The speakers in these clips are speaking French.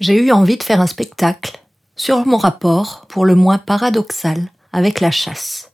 j'ai eu envie de faire un spectacle sur mon rapport, pour le moins paradoxal, avec la chasse.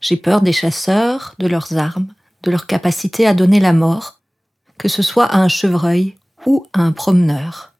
J'ai peur des chasseurs, de leurs armes, de leur capacité à donner la mort, que ce soit à un chevreuil ou à un promeneur.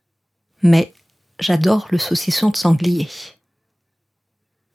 Mais j'adore le saucisson de sanglier.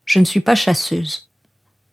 Je ne suis pas chasseuse.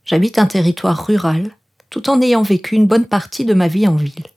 J'habite un territoire rural, tout en ayant vécu une bonne partie de ma vie en ville.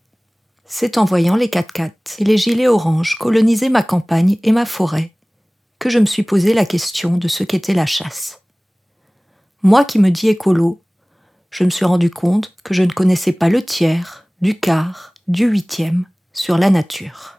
C'est en voyant les 4x4 et les gilets oranges coloniser ma campagne et ma forêt que je me suis posé la question de ce qu'était la chasse. Moi qui me dis écolo, je me suis rendu compte que je ne connaissais pas le tiers, du quart, du huitième sur la nature.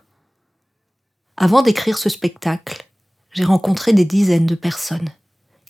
Avant d'écrire ce spectacle, j'ai rencontré des dizaines de personnes.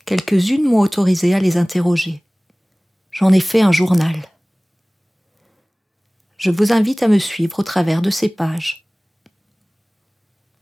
Quelques-unes m'ont autorisé à les interroger. J'en ai fait un journal. Je vous invite à me suivre au travers de ces pages.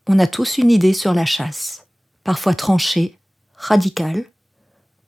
On a tous une idée sur la chasse parfois tranché, radical,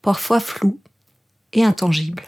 parfois flou et intangible.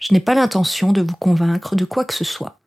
Je n'ai pas l'intention de vous convaincre de quoi que ce soit,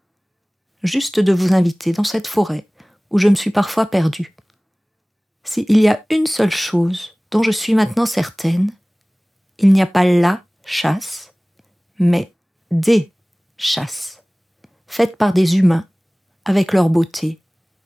juste de vous inviter dans cette forêt où je me suis parfois perdue. S'il y a une seule chose dont je suis maintenant certaine, il n'y a pas la chasse, mais des chasses, faites par des humains, avec leur beauté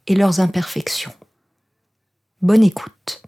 et leurs imperfections. Bonne écoute.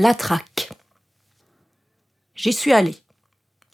La traque. J'y suis allé.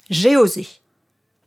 J'ai osé.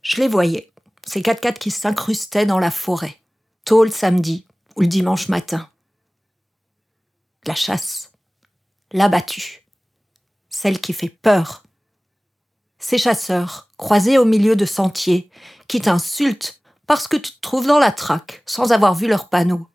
Je les voyais, ces 4x4 qui s'incrustaient dans la forêt, tôt le samedi ou le dimanche matin. La chasse. La battue. Celle qui fait peur. Ces chasseurs, croisés au milieu de sentiers, qui t'insultent parce que tu te trouves dans la traque sans avoir vu leurs panneaux.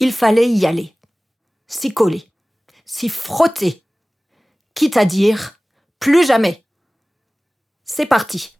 Il fallait y aller, s'y coller, s'y frotter, quitte à dire plus jamais. C'est parti.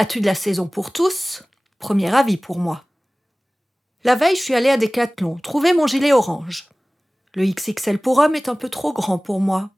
Battue de la saison pour tous, premier avis pour moi. La veille, je suis allée à Decathlon, trouver mon gilet orange. Le XXL pour homme est un peu trop grand pour moi.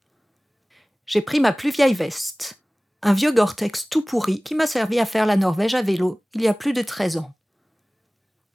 J'ai pris ma plus vieille veste, un vieux Gore-Tex tout pourri qui m'a servi à faire la Norvège à vélo il y a plus de 13 ans.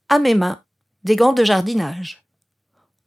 À mes mains, des gants de jardinage.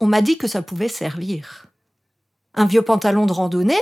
On m'a dit que ça pouvait servir. Un vieux pantalon de randonnée,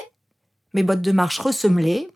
mes bottes de marche ressemelées,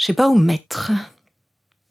je sais pas où mettre.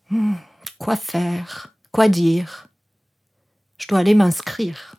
Hmm, quoi faire Quoi dire Je dois aller m'inscrire.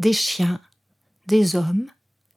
Des chiens, des hommes,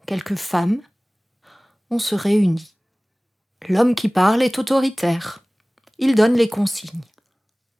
quelques femmes, on se réunit. L'homme qui parle est autoritaire. Il donne les consignes.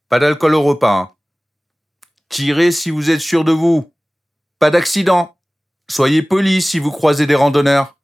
Pas d'alcool au repas. Hein. Tirez si vous êtes sûr de vous. Pas d'accident. Soyez poli si vous croisez des randonneurs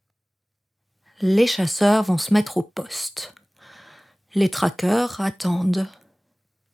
les chasseurs vont se mettre au poste. Les traqueurs attendent.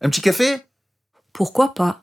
Un petit café? Pourquoi pas?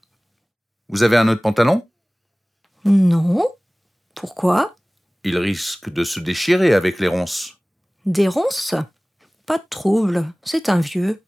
Vous avez un autre pantalon? Non. Pourquoi? Il risque de se déchirer avec les ronces. Des ronces? Pas de trouble, c'est un vieux.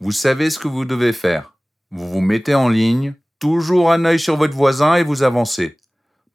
Vous savez ce que vous devez faire. Vous vous mettez en ligne, toujours un œil sur votre voisin et vous avancez.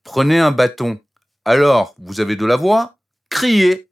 Prenez un bâton. Alors, vous avez de la voix? Criez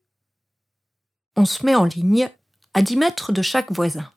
on se met en ligne à 10 mètres de chaque voisin.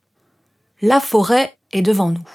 La forêt est devant nous.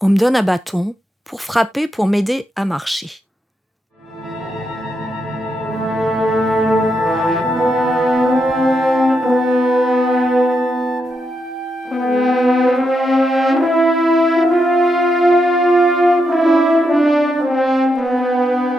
On me donne un bâton pour frapper pour m'aider à marcher.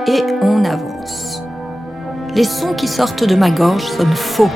Et on avance. Les sons qui sortent de ma gorge sonnent faux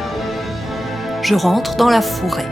Je rentre dans la forêt.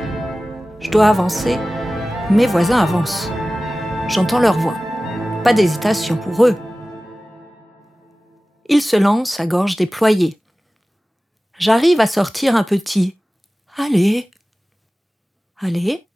Je dois avancer. Mes voisins avancent. J'entends leur voix. Pas d'hésitation pour eux. Ils se lancent à gorge déployée. J'arrive à sortir un petit Allez, allez,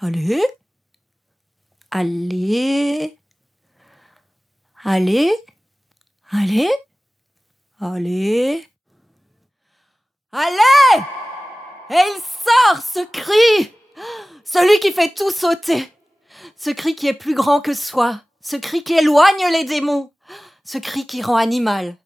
allez, allez, allez, allez, allez, allez Et il sort ce cri Celui qui fait tout sauter Ce cri qui est plus grand que soi Ce cri qui éloigne les démons Ce cri qui rend animal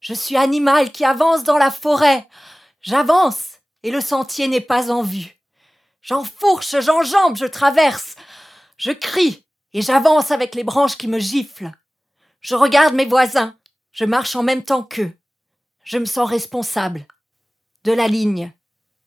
Je suis animal qui avance dans la forêt J'avance et le sentier n'est pas en vue. J'enfourche, j'enjambe, je traverse. Je crie et j'avance avec les branches qui me giflent. Je regarde mes voisins. Je marche en même temps qu'eux. Je me sens responsable. De la ligne.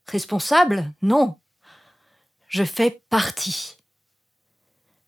Responsable? Non. Je fais partie.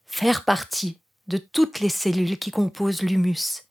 Faire partie de toutes les cellules qui composent l'humus.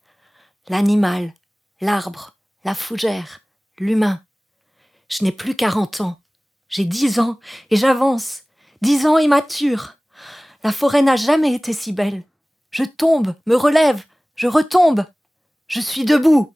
L'animal, l'arbre, la fougère, l'humain. Je n'ai plus quarante ans. J'ai dix ans et j'avance. Dix ans immature. La forêt n'a jamais été si belle. Je tombe, me relève, je retombe. Je suis debout.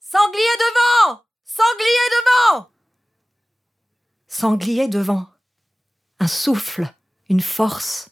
Sanglier devant Sanglier devant Sanglier devant. Un souffle, une force.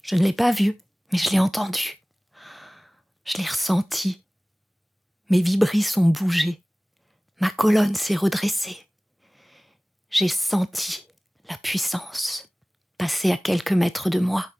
Je ne l'ai pas vu, mais je l'ai entendu. Je l'ai ressenti. Mes vibris sont bougés. Ma colonne s'est redressée. J'ai senti la puissance passer à quelques mètres de moi.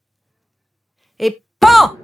Et PAN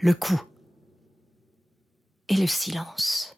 Le coup. Et le silence.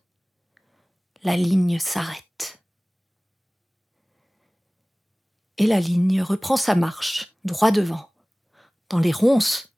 La ligne s'arrête. Et la ligne reprend sa marche, droit devant. Dans les ronces,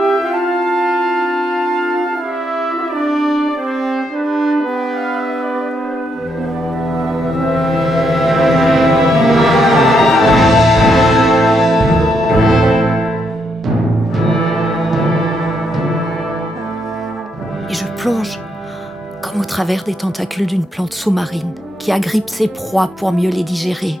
des tentacules d'une plante sous-marine qui agrippe ses proies pour mieux les digérer.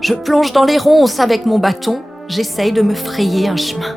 Je plonge dans les ronces avec mon bâton, j'essaye de me frayer un chemin.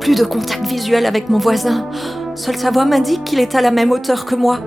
Plus de contact visuel avec mon voisin. Seule sa voix m'indique qu'il est à la même hauteur que moi.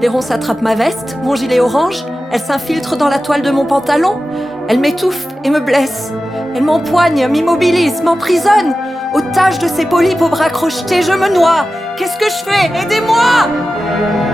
Les ronces attrapent ma veste, mon gilet orange, elles s'infiltrent dans la toile de mon pantalon, elles m'étouffent et me blessent. Elles m'empoignent, m'immobilisent, m'emprisonnent. Otage de ces polypes aux bras crochetés, je me noie. Qu'est-ce que je fais? Aidez-moi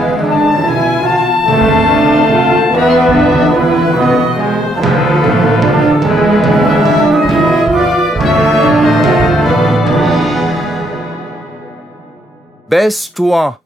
Baisse-toi,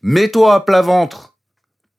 mets-toi à plat ventre.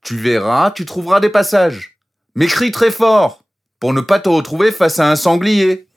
Tu verras, tu trouveras des passages. Mais crie très fort pour ne pas te retrouver face à un sanglier.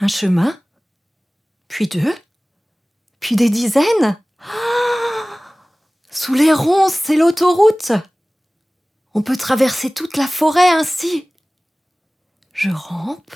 Un chemin? Puis deux? Puis des dizaines? Sous les ronces, c'est l'autoroute. On peut traverser toute la forêt ainsi. Je rampe.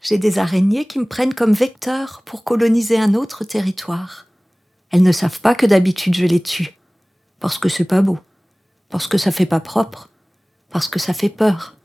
J'ai des araignées qui me prennent comme vecteur pour coloniser un autre territoire. Elles ne savent pas que d'habitude je les tue. Parce que c'est pas beau. Parce que ça fait pas propre. Parce que ça fait peur.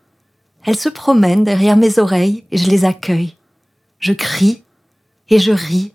Elles se promènent derrière mes oreilles et je les accueille. Je crie et je ris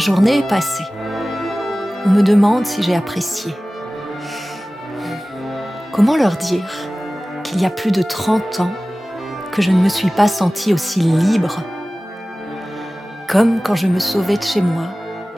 journée est passée. On me demande si j'ai apprécié. Comment leur dire qu'il y a plus de 30 ans que je ne me suis pas sentie aussi libre Comme quand je me sauvais de chez moi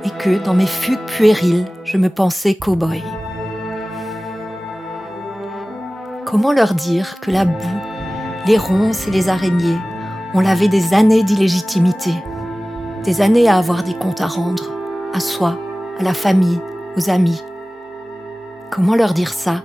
et que, dans mes fugues puériles, je me pensais cow-boy? Comment leur dire que la boue, les ronces et les araignées ont lavé des années d'illégitimité des années à avoir des comptes à rendre, à soi, à la famille, aux amis. Comment leur dire ça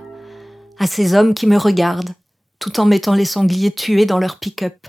à ces hommes qui me regardent, tout en mettant les sangliers tués dans leur pick-up?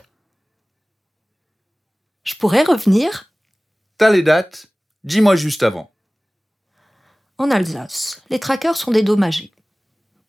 Je pourrais revenir? T'as les dates? Dis-moi juste avant. En Alsace, les trackers sont dédommagés.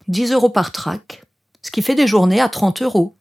10 euros par track, ce qui fait des journées à 30 euros.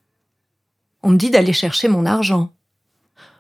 On me dit d'aller chercher mon argent.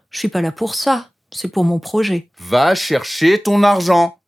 Je suis pas là pour ça, c'est pour mon projet. Va chercher ton argent.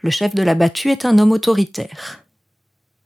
Le chef de la battue est un homme autoritaire.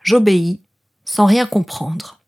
J'obéis, sans rien comprendre.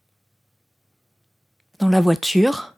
Dans la voiture,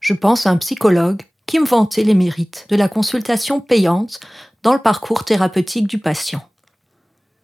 je pense à un psychologue qui me vantait les mérites de la consultation payante dans le parcours thérapeutique du patient.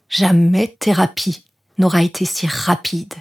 Jamais thérapie n'aura été si rapide,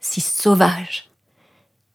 si sauvage.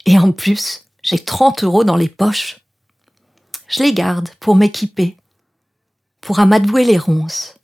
Et en plus, j'ai 30 euros dans les poches. Je les garde pour m'équiper, pour amadouer les ronces.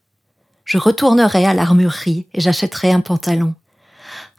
Je retournerai à l'armurerie et j'achèterai un pantalon.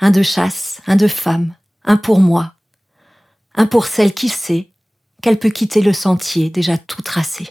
Un de chasse, un de femme, un pour moi. Un pour celle qui sait qu'elle peut quitter le sentier déjà tout tracé.